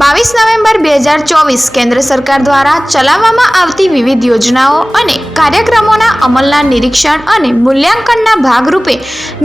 બાવીસ નવેમ્બર બે હજાર ચોવીસ કેન્દ્ર સરકાર દ્વારા ચલાવવામાં આવતી વિવિધ યોજનાઓ અને કાર્યક્રમોના અમલના નિરીક્ષણ અને મૂલ્યાંકનના ભાગરૂપે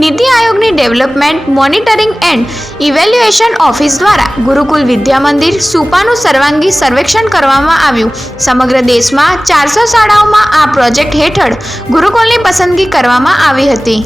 નીતિ આયોગની development, monitoring and evaluation office દ્વારા ગુરુકુલ વિદ્યા મંદિર, સુપાનું સર્વાંગી સર્વેક્ષણ કરવામાં આવ્યું. સમગ્ર દેશમાં ચારસો શાળાઓમાં આ પ્રોજેક્ટ હેઠળ ગુરુકુલની પસંદગી કરવામાં આવી હતી.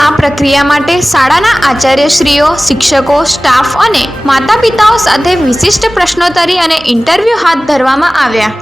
આ પ્રક્રિયા માટે શાળાના આચાર્યશ્રીઓ, શિક્ષકો, સ્ટાફ અને માતા પિતાઓ સાથે વિશિષ્ટ પ્રશ્નોત્તરી અને ઇન્ટરવ્યૂ હાથ ધરવામાં આવ્યા.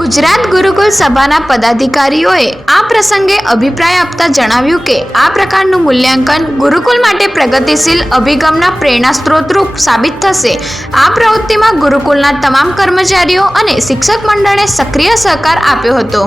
ગુજરાત ગુરુકુલ સભાના પદાધિકારીઓએ આ પ્રસંગે અભિપ્રાય આપતા જણાવ્યું કે, આ પ્રકારનું મૂલ્યાંકન ગુરુકુલ માટે પ્રગતિશીલ અભિગમના પ્રેરણા સ્ત્રોતરૂપ સાબિત થશે. આ પ્રવૃત્તિમાં ગુરુકુલના તમામ કર્મચારીઓ અને શિક્ષક મંડળે સક્રિય સહકાર આપ્યો હતો.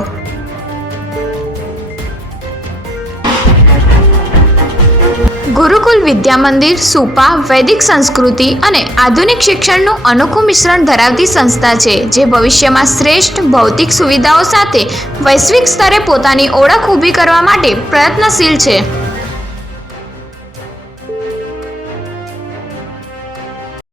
ગુરુકુલ વિદ્યા મંદિર, સુપા, વૈદિક સંસ્કૃતિ અને આધુનિક શિક્ષણનું અનોખું મિશ્રણ ધરાવતી સંસ્થા છે, જે ભવિષ્યમાં શ્રેષ્ઠ ભૌતિક સુવિધાઓ સાથે વૈશ્વિક સ્તરે પોતાની ઓળખ ઊભી કરવા માટે પ્રયત્નશીલ છે.